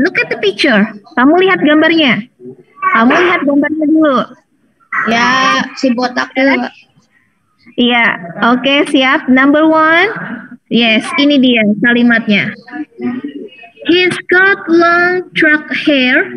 look at the picture. Kamu lihat gambarnya. Kamu lihat gambarnya dulu. Ya, si botak dulu. Iya, oke siap. Number one. Yes, ini dia kalimatnya. He's got long track hair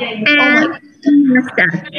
and mustache.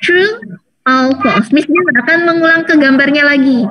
True or false? Miss akan mengulang ke gambarnya lagi.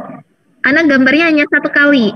Karena gambarnya hanya satu kali.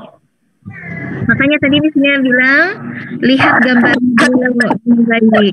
Makanya tadi Miss Dian bilang, lihat gambarnya dulu lagi.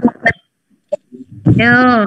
Yo,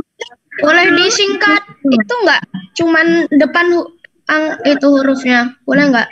Boleh disingkat itu enggak? Cuman depan hu- ang itu hurufnya. Boleh enggak?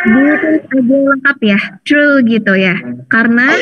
ditulis aja lengkap ya, true gitu ya. Karena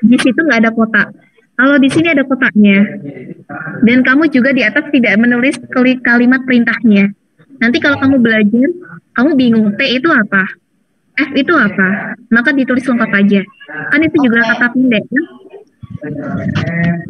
di situ nggak ada kotak. Kalau di sini ada kotaknya. Dan kamu juga di atas tidak menulis kali- kalimat perintahnya. Nanti kalau kamu belajar, kamu bingung T itu apa? F itu apa? Maka ditulis lengkap aja. Kan itu juga kata pendek kan?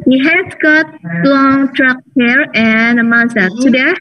He has got long dark hair and a mustache. Sudah?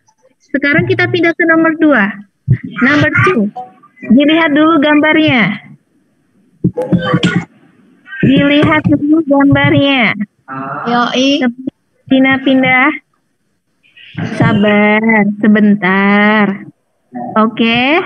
Sekarang kita pindah ke nomor dua. Number two. Dilihat dulu gambarnya. Dilihat dulu gambarnya. Yoi. Pindah-pindah. Sabar, sebentar. Oke.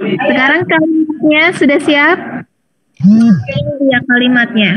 Sekarang kalimatnya sudah siap? Ini dia kalimatnya.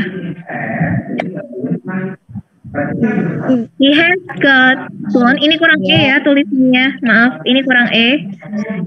He has got blonde. Ini kurang E ya tulisannya. Maaf, ini kurang E.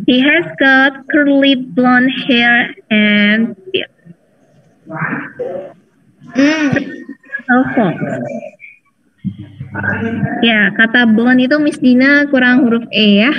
He has got curly blonde hair and beard. Hmm. Telepon. Ya, kata blonde itu Miss Dina kurang huruf E ya.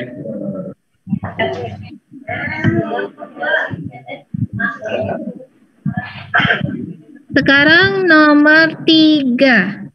Sekarang nomor tiga.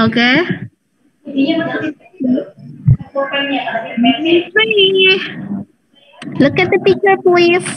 Oke. Three. Look at the picture, please.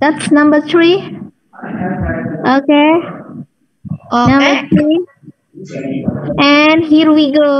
That's number three. Okay. Number Oke. three. And here we go.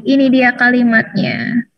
Ini dia kalimatnya.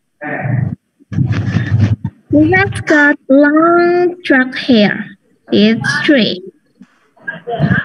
He has got long dark hair. It's straight.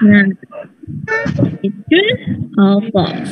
Nah, it's true or false?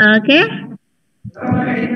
Okay.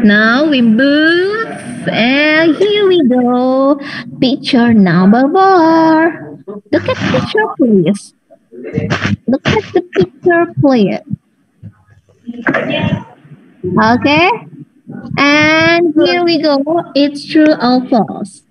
Now we move, and here we go. Picture number four. Look at the picture, please. Look at the picture, please. Okay. And here we go. It's true or false.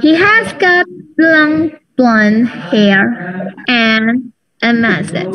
He has got long blonde hair and a mustache.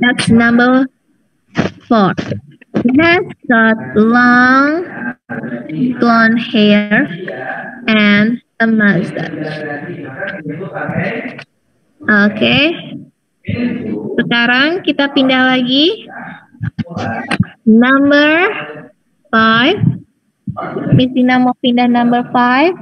That's number four. He has got long blonde hair and a mustache. Oke. Sekarang kita pindah lagi. Number five. Miss Dina mau pindah number five.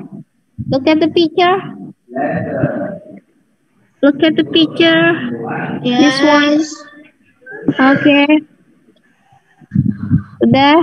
Look at the picture. Look at the picture. This one. Yes. Udah.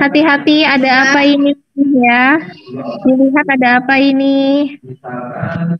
Hati-hati ada apa ini ya. Dilihat ada apa ini.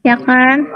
Ya kan?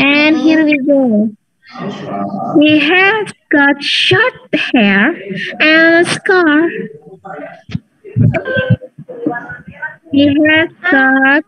And here we go. He has got short hair and a scar. He has got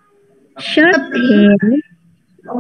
short hair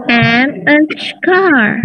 and a scar.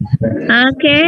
Okay.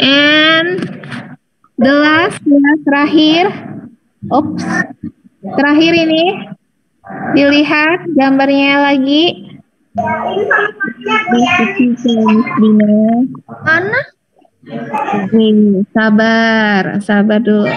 And the last ya terakhir. Oops. Terakhir ini dilihat gambarnya lagi. Mana? Sabar, sabar dulu.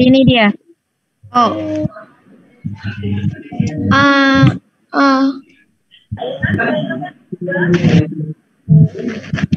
Ini dia. Oh. Ah, ah.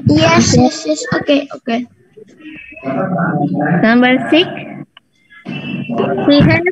Yes, yes, yes. Okay, okay. Number six. He has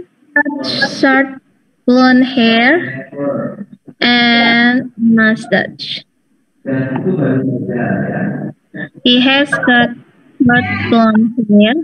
short blonde hair and mustache. He has got short blonde hair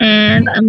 and a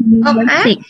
Number Okay. six.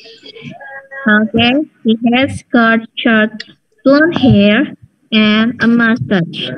Okay, he has got short blonde hair and a mustache.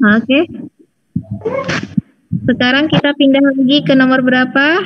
Oke. Sekarang kita pindah lagi ke nomor berapa?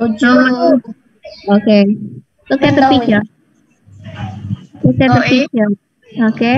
Nomor Oke. Look at the picture. Look at the Oh, iya. picture. Oke.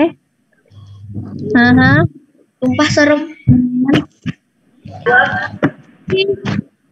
Sumpah serem.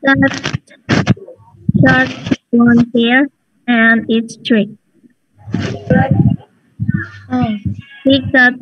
Got short blonde hair and it's straight. Oh. He got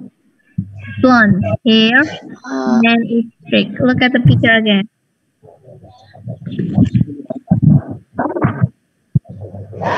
blonde hair and it's straight. Look at the picture again.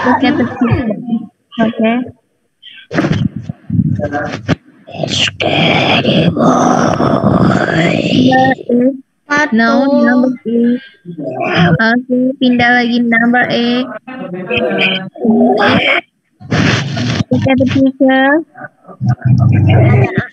Look at the picture. Okay. Number eight. satu. Number eight. Okay, pindah lagi number eight. Look at the picture.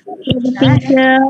Look at the picture.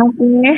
Okay.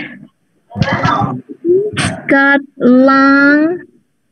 Got long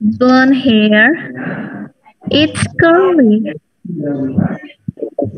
blonde hair. It's curly.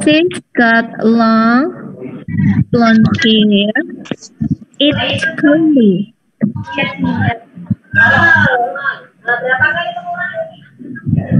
She's got long blonde hair. It's curly.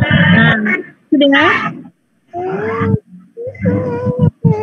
Nah, sudah?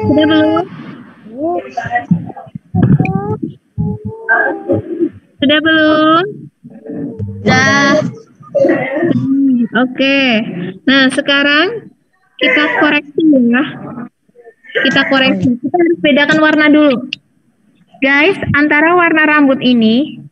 Sudah belum? Sudah belum? Dah. Hmm, Oke. Nah, sekarang kita koreksi ya. Kita koreksi. Kita harus bedakan warna dulu. Guys, antara warna rambut ini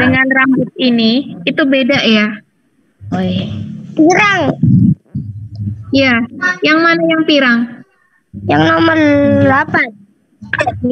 dengan rambut ini itu beda ya. Oh iya. Pirang. Ya, yang mana yang pirang? Yang nomor 8.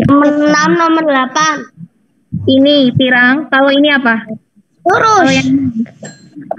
Nomor 6, nomor 8. Ini pirang. Kalau ini apa? Kalau Lurus. yang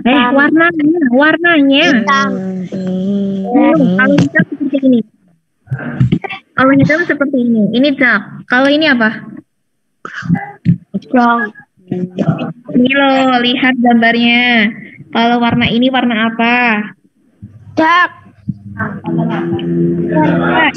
eh warnanya, warnanya. Hitam. Hmm, kalau hitam seperti ini. Kalau hitam seperti ini. Ini dark. Kalau ini apa? Brown. Ini loh, lihat gambarnya. Kalau warna ini warna apa? Dark. Warna.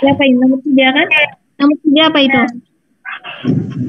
Siapa ini? Nomor tiga kan? Nomor tiga apa itu?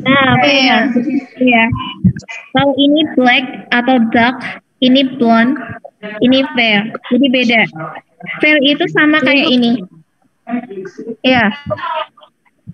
Nah, fair. Ya. Kalau ini black atau dark, ini blonde, ini fair. Jadi beda. Fair itu sama kayak ini. Ya.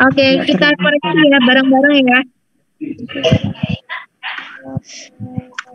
Oke, kita koreksi ya bareng-bareng ya.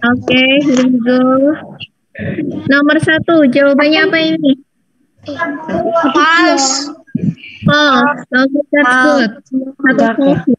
Oke, here we go. Nomor satu, jawabannya apa ini? False. False. Oke, that's good. Satu false.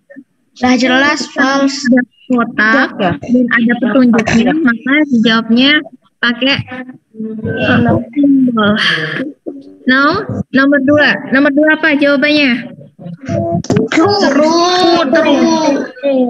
Udah jelas false. Kotak dan ada petunjuknya, maka dijawabnya pakai uh, simbol. Now, nomor dua. Nomor dua apa jawabannya? True. True. True.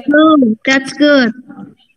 True, that's good.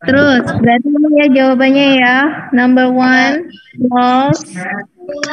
Terus, berarti ini ya jawabannya ya. Number one, false.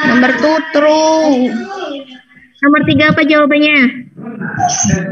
Nomor 2 true. Nomor tiga apa jawabannya?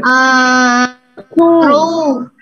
Ah, true. True.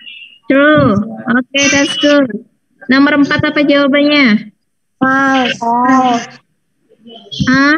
Oke, that's good. Nomor empat apa jawabannya? False. False. Hah?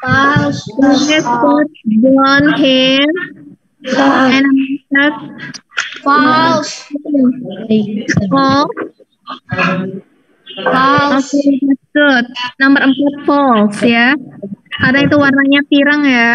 False. Has got blonde hair and a mustache. False. False. False. Oke, that's good. Nomor empat false ya. Karena itu warnanya pirang ya.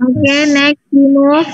Oke, next we move.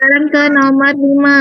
Sekarang ke nomor lima.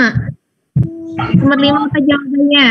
Nomor lima apa jawabannya?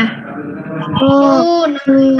True. True.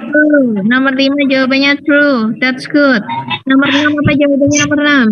True. Nomor lima jawabannya true. That's good. Nomor enam apa jawabannya nomor enam?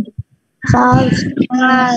False.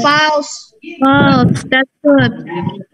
False. False. That's good.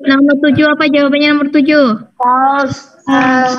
Nomor tujuh apa jawabannya nomor tujuh? False. False.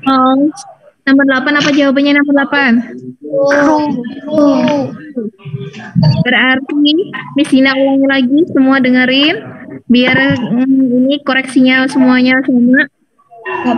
False. Nomor delapan apa jawabannya nomor delapan? True. True. Berarti Miss Dina ulangi lagi semua dengerin. biar mm, ini koreksinya semuanya sama.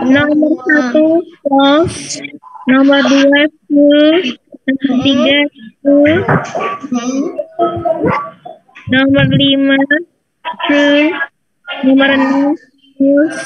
Nomor satu false, nomor dua full, nomor tiga full, nomor lima true, nomor enam false,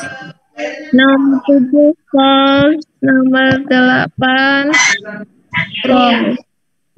nomor tujuh false, nomor delapan false.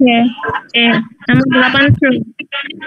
Oke, oke. Nomor delapan true.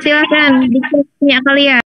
Silakan dicek punya kalian.